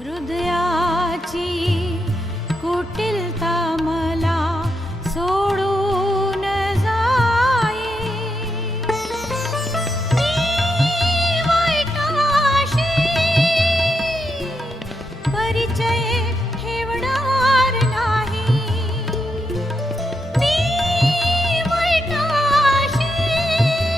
Людей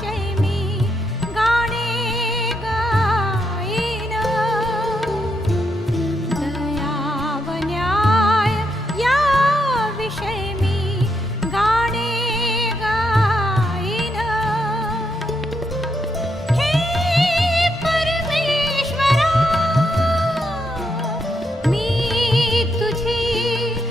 shame.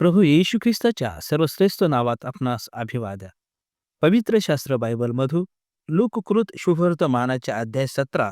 प्रभू येशू ख्रिस्ताच्या सर्वश्रेष्ठ नावात आपणास अभिवाद्या पवित्र शास्त्र बायबल मधू लोककृत शुभवर्तमानाच्या अध्याय सतरा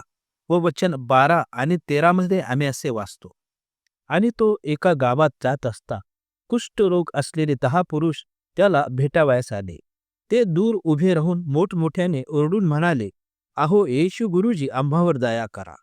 व वचन बारा आणि तेरामध्ये आम्ही असे वाचतो. आणि तो एका गावात जात असता कुष्ठरोग असलेले दहा पुरुष त्याला भेटावयास आले. ते दूर उभे राहून मोठमोठ्याने ओरडून म्हणाले अहो येशू गुरुजी आम्हावर दया करा.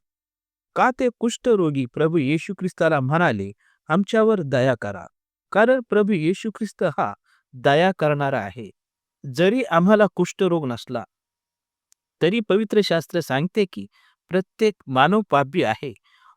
का ते कुष्ठरोगी प्रभू येशू ख्रिस्ताला म्हणाले आमच्यावर दया करा कारण प्रभू येशू ख्रिस्त हा दया करणारा आहे. जरी आम्हाला कुष्ठरोग नसला तरी पवित्र शास्त्र सांगते की प्रत्येक मानव पापी आहे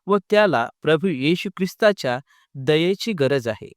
व त्याला प्रभू येशू ख्रिस्ताच्या दयेची गरज आहे.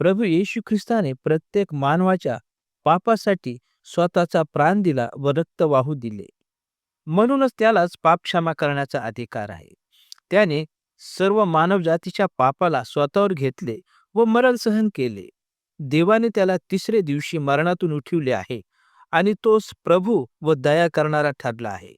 प्रभू येशू ख्रिस्ताने प्रत्येक मानवाच्या पापासाठी स्वतःचा प्राण दिला व रक्त वाहू दिले. म्हणूनच त्यालाच पाप क्षमा करण्याचा अधिकार आहे. त्याने सर्व मानवजातीच्या पापाला स्वतःवर घेतले व मरण सहन केले. देवाने त्याला तिसरे दिवशी मरणातून उठविले आहे आणि तोच प्रभू व दया करणारा ठरला आहे.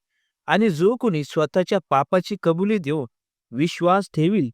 आणि जो कोणी स्वतःच्या पापाची कबुली देऊन विश्वास ठेवील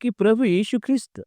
की प्रभू येशू ख्रिस्त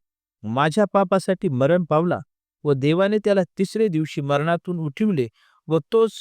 माझ्या पापासाठी मरण पावला व देवाने त्याला तिसरे दिवशी मरणातून उठविले व तोच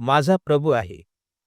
माझा प्रभू आहे.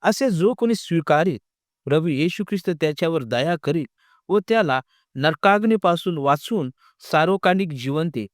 असे जो कोणी स्वीकारीत प्रभू येशू ख्रिस्त त्याच्यावर दया करीत व त्याला नरकाग्नीपासून वाचून सार्वकालिक जिवंते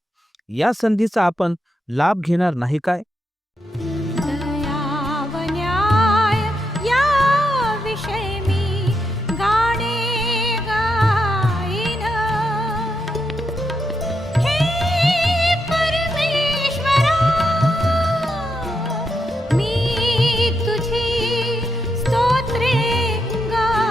या संधीचा आपण लाभ घेणार नाही काय?